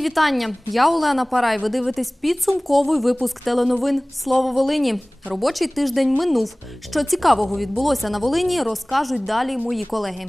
Мої вітання. Я Олена Парай. Ви дивитесь підсумковий випуск теленовин Слово Волині. Робочий тиждень минув. Що цікавого відбулося на Волині, розкажуть далі мої колеги.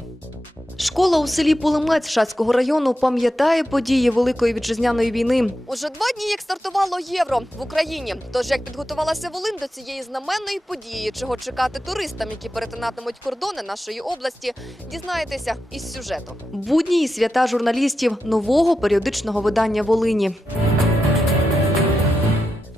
Школа у селі Полемець Шацького району пам'ятає події Великої вітчизняної війни. Уже два дні, як стартувало євро в Україні. Тож як підготувалася Волинь до цієї знаменної події, чого чекати туристам, які перетинатимуть кордони нашої області, дізнаєтеся із сюжету. Будні і свята журналістів нового періодичного видання Волині.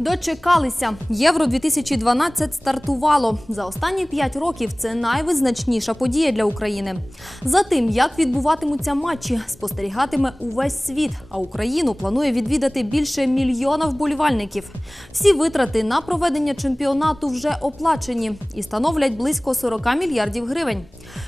Дочекалися. Євро 2012 стартувало. За останні п'ять років це найвизначніша подія для України. За тим, як відбуватимуться матчі, спостерігатиме увесь світ. А Україну планує відвідати більше мільйона вболівальників. Всі витрати на проведення чемпіонату вже оплачені і становлять близько 40 мільярдів гривень.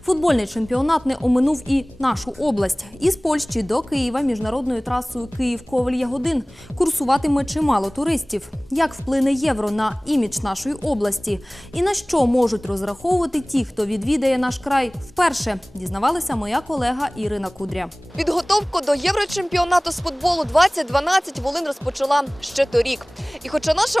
Футбольний чемпіонат не оминув і нашу область. Із Польщі до Києва міжнародною трасою Київ-Ковель-Ягодин курсуватиме чимало туристів. Як вплине євро на імідж нашої області? І на що можуть розраховувати ті, хто відвідає наш край вперше? Дізнавалася моя колега Ірина Кудря. Підготовку до єврочемпіонату з футболу 2012 Волинь розпочала ще торік. І хоча наша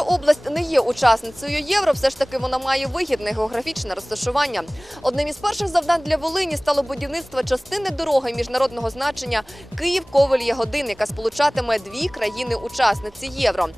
область не є учасницею євро, все ж таки вона має вигідне географічне розташування. Одним із перших завдань для Волині стало будівництво частини дороги міжнародного значення Київ-Ковель-Ягодин, яка сполучатиме дві країни-учасниці євро.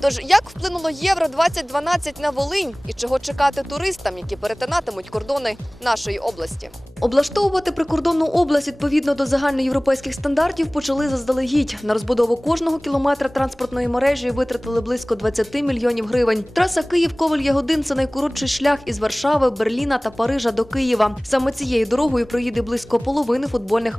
Тож як вплинуло євро 2012 на Волинь і чого чекати туристам, які перетинатимуть кордони нашої області? Облаштовувати прикордонну область відповідно до загальноєвропейських стандартів почали заздалегідь. На розбудову кожного кілометра транспортної мережі витратили близько 20 мільйонів гривень. Траса Київ-Ковель-Ягодин – це найкоротший шлях із Варшави, Берліна та Парижа до Києва. Саме цією дорогою проїде близько половини футбольних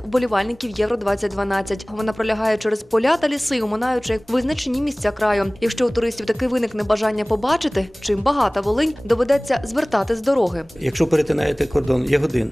вболівальників Євро 2012. Вона пролягає через поля та ліси, оминаючи визначені місця краю. Якщо у туристів таки виникне бажання побачити, чим багата Волинь, доведеться звертати з дороги. Якщо перетинаєте кордон Ягодин,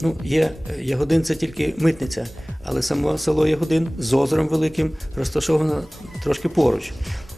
ну є Ягодин це тільки митниця, але само село Ягодин з озером великим розташовано трошки поруч.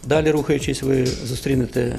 Далі, рухаючись, ви зустрінете е,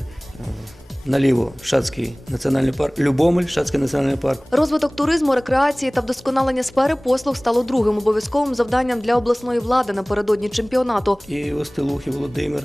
наліво Шацький національний парк, Любомель, Шацький національний парк. Розвиток туризму, рекреації та вдосконалення сфери послуг стало другим обов'язковим завданням для обласної влади напередодні чемпіонату. І Остелух, і Володимир,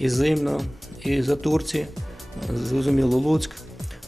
і Зимно, і Затурці, е, зрозуміло, Луцьк.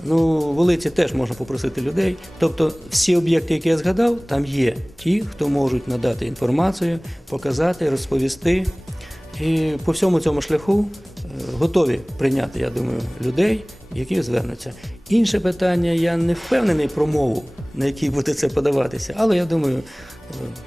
Ну, в Волиці теж можна попросити людей. Тобто всі об'єкти, які я згадав, там є ті, хто можуть надати інформацію, показати, розповісти. І по всьому цьому шляху е, готові прийняти, я думаю, людей, які звернуться. Інше питання, я не впевнений про мову, на якій буде це подаватися, але я думаю,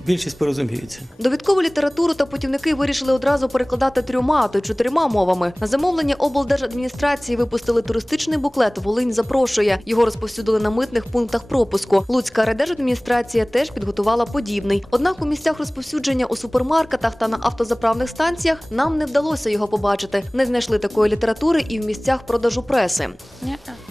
більшість порозуміється. Довідкову літературу та путівники вирішили одразу перекладати трьома, а то й чотирма мовами. На замовлення облдержадміністрації випустили туристичний буклет «Волинь запрошує». Його розповсюдили на митних пунктах пропуску. Луцька райдержадміністрація теж підготувала подібний. Однак у місцях розповсюдження у супермаркетах та на автозаправних станціях нам не вдалося його побачити. Не знайшли такої літератури і в місцях продажу преси. Ні,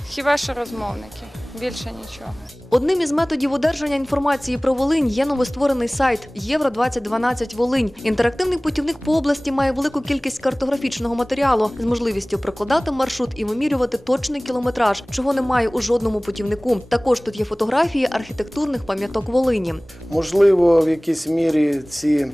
хіба що розмовники. Більше нічого. Одним із методів одержання інформації про Волинь є новостворений сайт Євро 2012 Волинь. Інтерактивний путівник по області має велику кількість картографічного матеріалу з можливістю прокладати маршрут і вимірювати точний кілометраж, чого немає у жодному путівнику. Також тут є фотографії архітектурних пам'яток Волині. Можливо, в якійсь мірі ці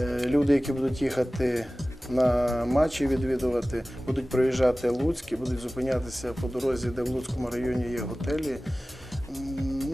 е, люди, які будуть їхати на матчі відвідувати, будуть проїжджати Луцьк будуть зупинятися по дорозі, де в Луцькому районі є готелі.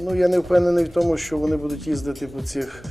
Ну, я не впевнений в тому, що вони будуть їздити по цих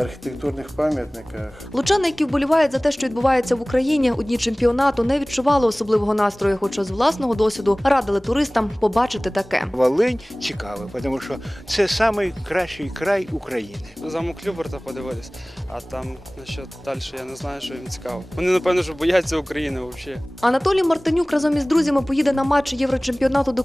архітектурних пам'ятниках. Лучани, які вболівають за те, що відбувається в Україні у дні чемпіонату, не відчували особливого настрою, хоча з власного досвіду радили туристам побачити таке. Волинь цікавий, тому що це найкращий край України. замок Люберта подивитись, а там що далі, я не знаю, що їм цікаво. Вони, напевно, що бояться України взагалі. Анатолій Мартинюк разом із друзями поїде на матч Єврочемпіонату до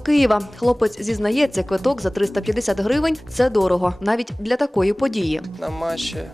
Києва. Хлопець зізнається, квиток за 350 гривень це дорого, навіть для такої події. на матчі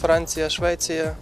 Франція, Швеція.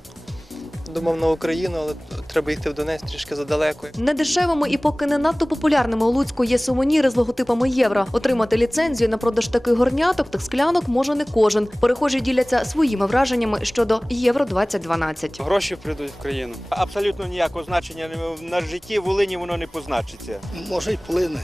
Думав на Україну, але треба йти в Донецьк трішки задалеко. Недешевими і поки не надто популярними у Луцьку є сувеніри з логотипами євро. Отримати ліцензію на продаж таких горняток та склянок може не кожен. Перехожі діляться своїми враженнями щодо Євро 2012 Гроші прийдуть в країну. Абсолютно ніякого значення на житті Волині воно не позначиться. Може й вплине.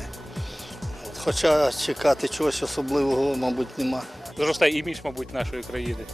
Хоча чекати чогось особливого, мабуть, нема. Зростає імідж, мабуть, нашої країни.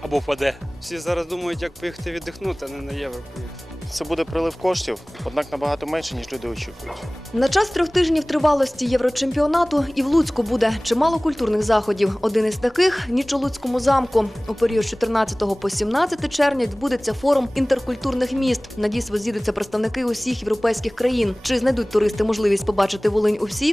або впаде. Всі зараз думають, як поїхати віддихнути, а не на євро поїхати. Це буде прилив коштів, однак набагато менше, ніж люди очікують. На час трьох тижнів тривалості Єврочемпіонату і в Луцьку буде чимало культурних заходів. Один із таких ніч у Луцькому замку. У період з 14 по 17 червня відбудеться форум інтеркультурних міст. На дійство з'їдуться представники усіх європейських країн. Чи знайдуть туристи можливість побачити Волинь у всій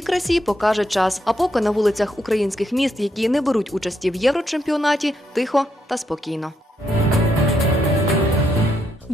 красі, покаже час. А поки на вулицях українських міст, які не беруть участі в єврочемпіонаті, тихо та спокійно.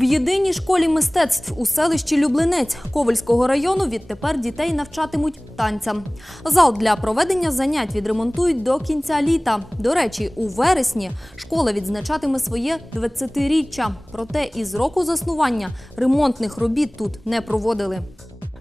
В єдиній школі мистецтв у селищі Люблинець Ковальського району відтепер дітей навчатимуть танцям. Зал для проведення занять відремонтують до кінця літа. До речі, у вересні школа відзначатиме своє 20-річчя. Проте із року заснування ремонтних робіт тут не проводили.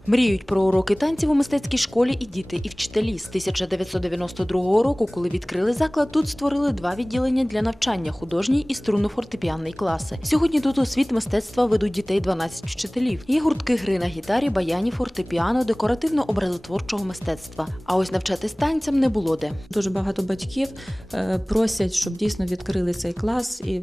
Мріють про уроки танців у мистецькій школі і діти, і вчителі. З 1992 року, коли відкрили заклад, тут створили два відділення для навчання художній і струнно-фортепіанний класи. Сьогодні тут у світ мистецтва ведуть дітей 12 вчителів. Є гуртки гри на гітарі, баяні, фортепіано, декоративно-образотворчого мистецтва. А ось навчатись танцям не було де. Дуже багато батьків е, просять, щоб дійсно відкрили цей клас. І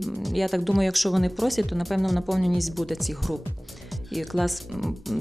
я так думаю, якщо вони просять, то напевно наповненість буде цих груп. І клас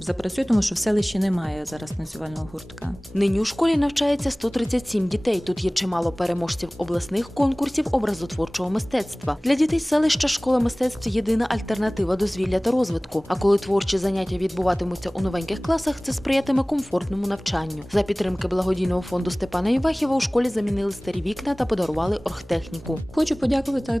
запрацює, тому що в селищі немає зараз танцювального гуртка. Нині у школі навчається 137 дітей. Тут є чимало переможців обласних конкурсів образотворчого мистецтва. Для дітей селища школа мистецтв єдина альтернатива дозвілля та розвитку. А коли творчі заняття відбуватимуться у новеньких класах, це сприятиме комфортному навчанню. За підтримки благодійного фонду Степана Івахіва у школі замінили старі вікна та подарували оргтехніку. Хочу подякувати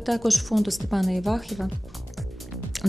також фонду Степана Івахіва.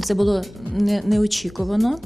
Це було не, неочікувано,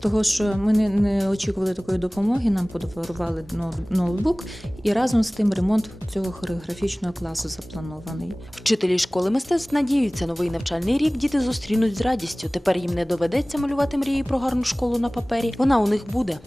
того що ми не, не очікували такої допомоги. Нам подарували ноут- ноутбук, і разом з тим ремонт цього хореографічного класу запланований. Вчителі школи мистецтв надіються, новий навчальний рік діти зустрінуть з радістю. Тепер їм не доведеться малювати мрії про гарну школу на папері. Вона у них буде.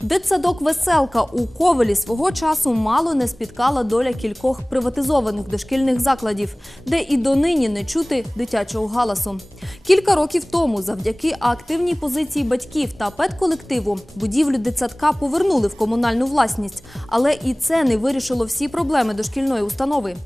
Дитсадок Веселка у Ковелі свого часу мало не спіткала доля кількох приватизованих дошкільних закладів, де і донині не чути дитячого галасу. Кілька років тому, завдяки активній позиції батьків та педколективу, будівлю дитсадка повернули в комунальну власність, але і це не вирішило всі проблеми дошкільної установи.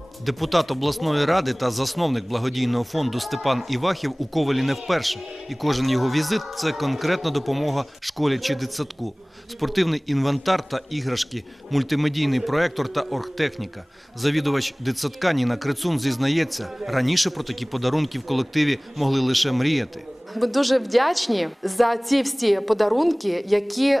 Депутат обласної ради та засновник благодійного фонду Степан Івахів у Ковалі не вперше. І кожен його візит – це конкретна допомога школі чи дитсадку. Спортивний інвентар та іграшки, мультимедійний проектор та оргтехніка. Завідувач дитсадка Ніна Крицун зізнається, раніше про такі подарунки в колективі могли лише мріяти. Ми дуже вдячні за ці всі подарунки, які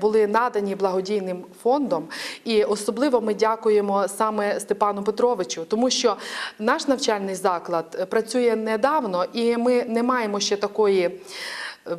були надані благодійним фондом. І особливо ми дякуємо саме Степану Петровичу, тому що наш навчальний заклад працює недавно, і ми не маємо ще такої.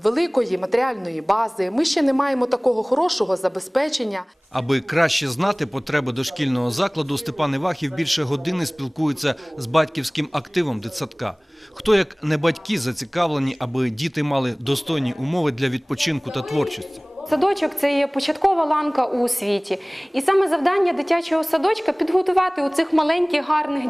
Великої матеріальної бази, ми ще не маємо такого хорошого забезпечення. Аби краще знати потреби дошкільного закладу, Степан Івахів більше години спілкується з батьківським активом дитсадка. Хто як не батьки зацікавлені, аби діти мали достойні умови для відпочинку та творчості. Садочок це є початкова ланка у світі. І саме завдання дитячого садочка підготувати у цих маленьких гарних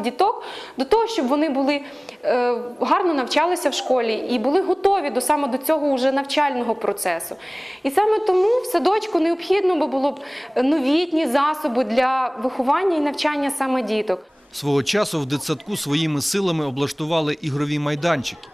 діток до того, щоб вони були е, гарно навчалися в школі і були готові до саме до цього уже навчального процесу. І саме тому в садочку необхідно би було б новітні засоби для виховання і навчання саме діток. Свого часу в дитсадку своїми силами облаштували ігрові майданчики.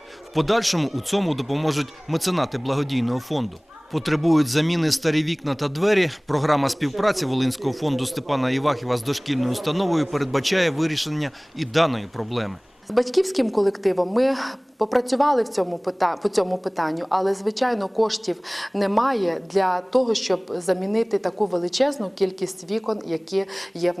В подальшому у цьому допоможуть меценати благодійного фонду. Потребують заміни старі вікна та двері. Програма співпраці Волинського фонду Степана Івахіва з дошкільною установою передбачає вирішення і даної проблеми. З батьківським колективом ми попрацювали в цьому по цьому питанню, але звичайно коштів немає для того, щоб замінити таку величезну кількість вікон, які є в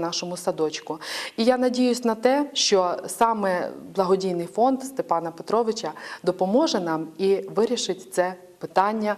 нашому садочку. І я надіюсь на те, що саме благодійний фонд Степана Петровича допоможе нам і вирішить це питання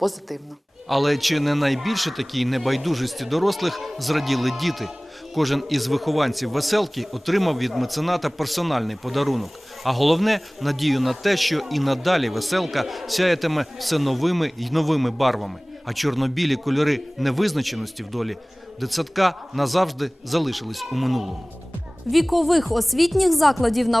позитивно. Але чи не найбільше такій небайдужості дорослих зраділи діти? Кожен із вихованців веселки отримав від мецената персональний подарунок. А головне надію на те, що і надалі веселка сяятиме все новими й новими барвами. А чорнобілі кольори невизначеності в долі дитсадка назавжди залишились у минулому. Вікових освітніх закладів на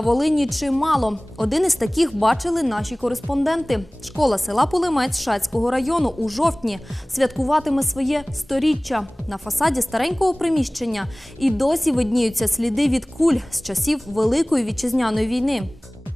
Волині чимало. Один із таких бачили наші кореспонденти. Школа села Пулемець Шацького району у жовтні святкуватиме своє сторіччя. На фасаді старенького приміщення і досі видніються сліди від куль з часів Великої вітчизняної війни.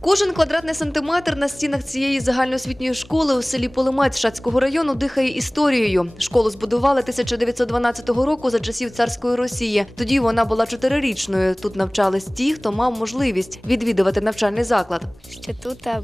Кожен квадратний сантиметр на стінах цієї загальноосвітньої школи у селі Полимець Шацького району дихає історією. Школу збудували 1912 року за часів царської Росії. Тоді вона була чотирирічною. Тут навчались ті, хто мав можливість відвідувати навчальний заклад. що тут е,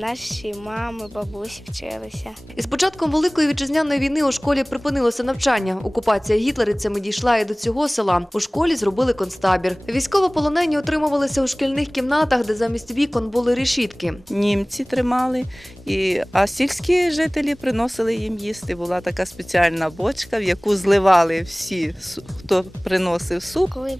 наші мами, бабусі вчилися. Із початком Великої вітчизняної війни у школі припинилося навчання. Окупація гітлерівцями дійшла і до цього села. У школі зробили концтабір. Військовополонені отримувалися у шкільних кімнатах, де замість вікон були решітки. німці тримали, і, а сільські жителі приносили їм їсти. Була така спеціальна бочка, в яку зливали всі, хто приносив суп. Коли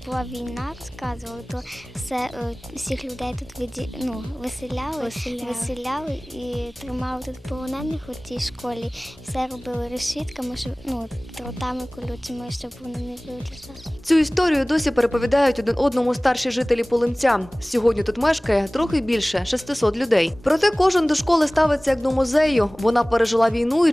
була війна, сказували, то все, е, всіх людей тут віді... ну, виселяли, виселяли. і тримали тут полонених у тій школі. Все робили решітками, щоб, ну, тротами колючими, щоб вони не вилізали. Цю історію досі переповідають один одному старші жителі Полинця. Сьогодні тут мешкає трохи більше 600 людей. Проте кожен до школи ставиться як до музею. Вона пережила війну і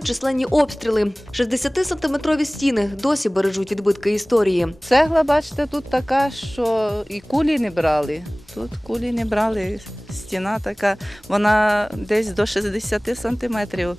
численні обстріли. 60-сантиметрові стіни досі бережуть відбитки історії. Цегла, бачите, тут така, що і кулі не брали. Тут кулі не брали. Стіна така, вона десь до 60 сантиметрів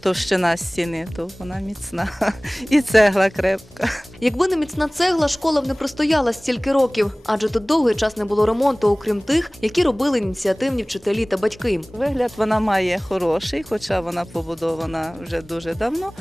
товщина стіни, то вона міцна. І цегла крепка. Якби не міцна цегла, школа б не простояла стільки років, адже тут довгий час не було ремонту, окрім тих, які робили ініціативні вчителі та батьки. Вигляд вона має хороший, хоча вона побудована вже дуже давно,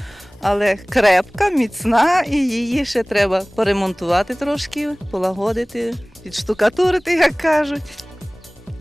але крепка, міцна, і її ще треба поремонтувати трошки, полагодити, підштукатурити, як кажуть.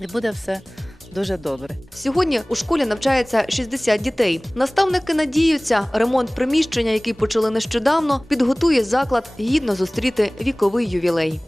І буде все дуже добре. Сьогодні у школі навчається 60 дітей. Наставники надіються, ремонт приміщення, який почали нещодавно, підготує заклад гідно зустріти віковий ювілей.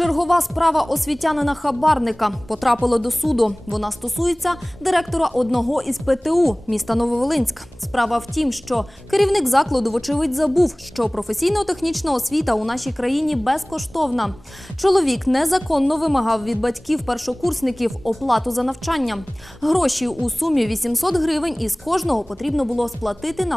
Чергова справа освітянина хабарника потрапила до суду. Вона стосується директора одного із ПТУ міста Нововолинськ. Справа в тім, що керівник закладу, вочевидь, забув, що професійно-технічна освіта у нашій країні безкоштовна. Чоловік незаконно вимагав від батьків першокурсників оплату за навчання. Гроші у сумі 800 гривень із кожного потрібно було сплатити на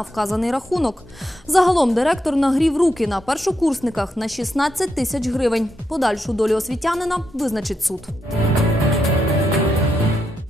вказаний рахунок. Загалом директор нагрів руки на першокурсниках на 16 тисяч гривень. Подальшу долю освітянина визначить суд.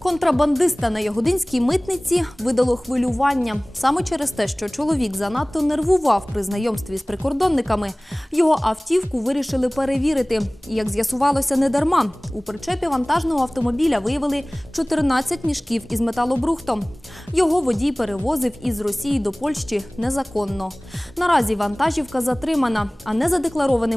Контрабандиста на Ягодинській митниці видало хвилювання. Саме через те, що чоловік занадто нервував при знайомстві з прикордонниками, його автівку вирішили перевірити. Як з'ясувалося, не дарма. У причепі вантажного автомобіля виявили 14 мішків із металобрухтом. Його водій перевозив із Росії до Польщі незаконно. Наразі вантажівка затримана, а незадекларований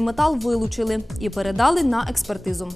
метал вилучили і передали на експертизу.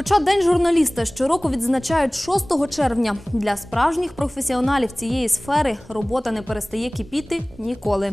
Хоча День журналіста щороку відзначають 6 червня, для справжніх професіоналів цієї сфери робота не перестає кипіти ніколи.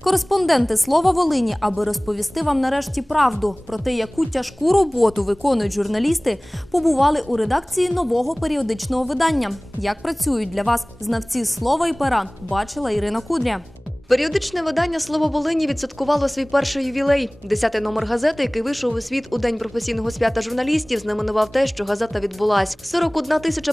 Кореспонденти Слова Волині, аби розповісти вам нарешті правду про те, яку тяжку роботу виконують журналісти, побували у редакції нового періодичного видання. Як працюють для вас знавці слова і пера, бачила Ірина Кудря. Періодичне видання Слово Волині відсвяткувало свій перший ювілей. Десятий номер газети, який вийшов у світ у день професійного свята журналістів, знаменував те, що газета відбулась. 41 тисяча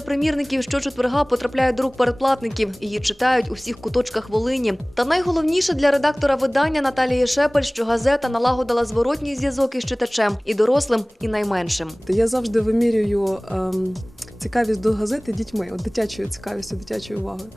примірників щочетверга потрапляють до рук передплатників. Її читають у всіх куточках Волині. Та найголовніше для редактора видання Наталії Шепель, що газета налагодила зворотній зв'язок із читачем і дорослим, і найменшим. Я завжди вимірюю ем, цікавість до газети дітьми, от дитячою цікавістю, дитячою увагою.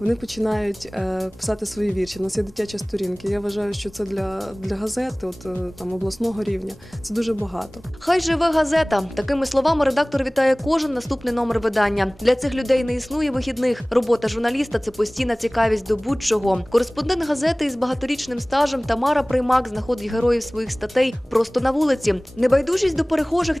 Вони починають е, писати свої вірші. У нас є дитячі сторінки. Я вважаю, що це для, для газети, от е, там обласного рівня. Це дуже багато. Хай живе газета. Такими словами редактор вітає кожен наступний номер видання. Для цих людей не існує вихідних. Робота журналіста це постійна цікавість до будь-чого. Кореспондент газети із багаторічним стажем Тамара Приймак знаходить героїв своїх статей просто на вулиці. Небайдужість до перехожих,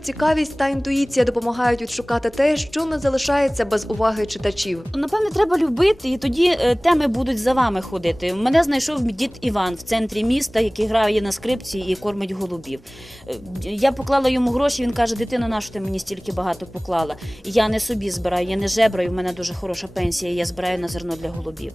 цікавість та інтуїція допомагають відшукати те, що не залишається без уваги читачів. Напевне, треба любити, і тоді е, теми будуть за вами ходити. Мене знайшов дід Іван в центрі міста, який грає на скрипці і кормить голубів. Е, Я поклала йому гроші. Він каже: дитино, на що ти мені стільки багато поклала? Я не собі збираю, я не жебраю. в мене дуже хороша пенсія. Я збираю на зерно для голубів.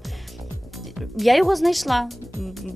Я його знайшла.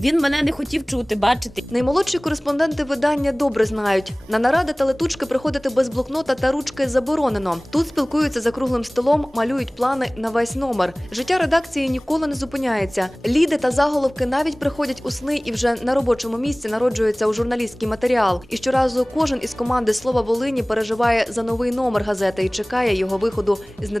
Він мене не хотів чути, бачити. Наймолодші кореспонденти видання добре знають. На наради та летучки приходити без блокнота та ручки заборонено. Тут спілкуються за круглим столом, малюють плани на весь номер. Життя редакції ніколи не зупиняється. Ліди та заголовки навіть приходять у сни і вже на робочому місці народжується у журналістський матеріал. І щоразу кожен із команди Слова Волині переживає за новий номер газети і чекає його виходу з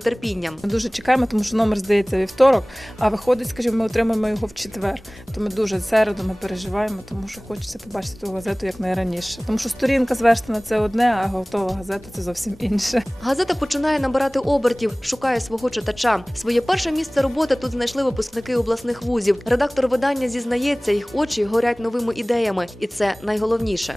нетерпінням. Ми дуже чекаємо, тому що номер здається вівторок, а виходить, скажімо, ми отримаємо його в четвер. То ми дуже середу ми переживаємо, тому що хочеться побачити ту газету як найраніше. Тому що сторінка зверстана це одне, а готова газета це зовсім інше. Газета починає набирати обертів, шукає свого читача. Своє перше місце роботи тут знайшли випускники обласних вузів. Редактор видання зізнається, їх очі горять новими ідеями, і це найголовніше.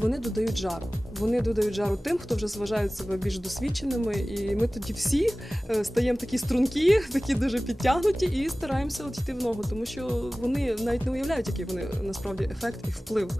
Вони додають жару. Вони додають жару тим, хто вже вважають себе більш досвідченими, і ми тоді всі е, стаємо такі стрункі, такі дуже підтягнуті, і стараємося от йти в ногу, тому що вони навіть не уявляють, який вони насправді ефект і вплив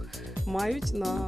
мають на,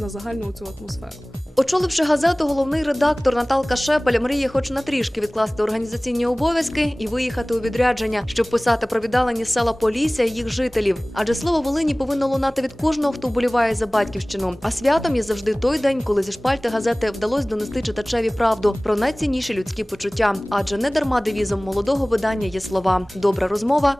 на загальну цю атмосферу. Очоливши газету, головний редактор Наталка Шепель мріє хоч на трішки відкласти організаційні обов'язки і виїхати у відрядження, щоб писати про віддалені села Полісся і їх жителів. Адже слово Волині повинно лунати від кожного, хто вболіває за батьківщину. А святом є завжди той день, коли зі шпальти газети вдалося донести читачеві правду про найцінніші людські почуття. Адже не дарма девізом молодого видання є слова Добра розмова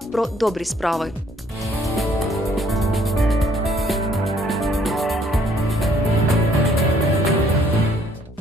про добрі справи.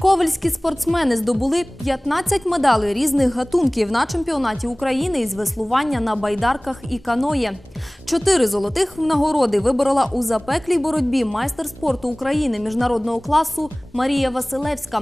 Ковальські спортсмени здобули 15 медалей різних гатунків на чемпіонаті України із веслування на байдарках і каноє. Чотири золотих нагороди виборола у запеклій боротьбі майстер спорту України міжнародного класу Марія Василевська.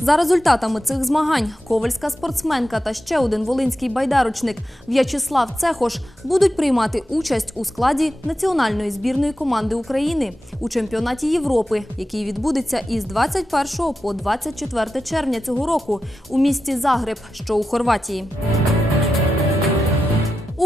За результатами цих змагань ковальська спортсменка та ще один волинський байдарочник В'ячеслав Цехош будуть приймати участь у складі національної збірної команди України у чемпіонаті Європи, який відбудеться із 21 по 24 червня цього року у місті Загреб, що у Хорватії.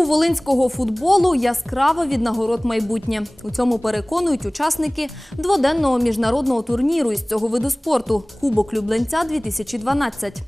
У волинського футболу яскраво від нагород майбутнє. У цьому переконують учасники дводенного міжнародного турніру із цього виду спорту Кубок Люблинця 2012.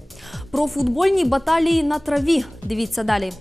Про футбольні баталії на траві. Дивіться далі.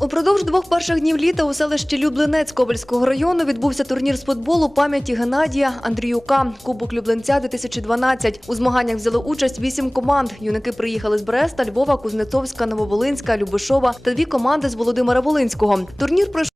Упродовж двох перших днів літа у селищі Люблинець Кобельського району відбувся турнір з футболу пам'яті Геннадія Андріюка. Кубок Люблинця 2012. У змаганнях взяли участь вісім команд. Юнаки приїхали з Бреста, Львова, Кузнецовська, Нововолинська, Любишова та дві команди з Володимира Волинського. Турнір пройшов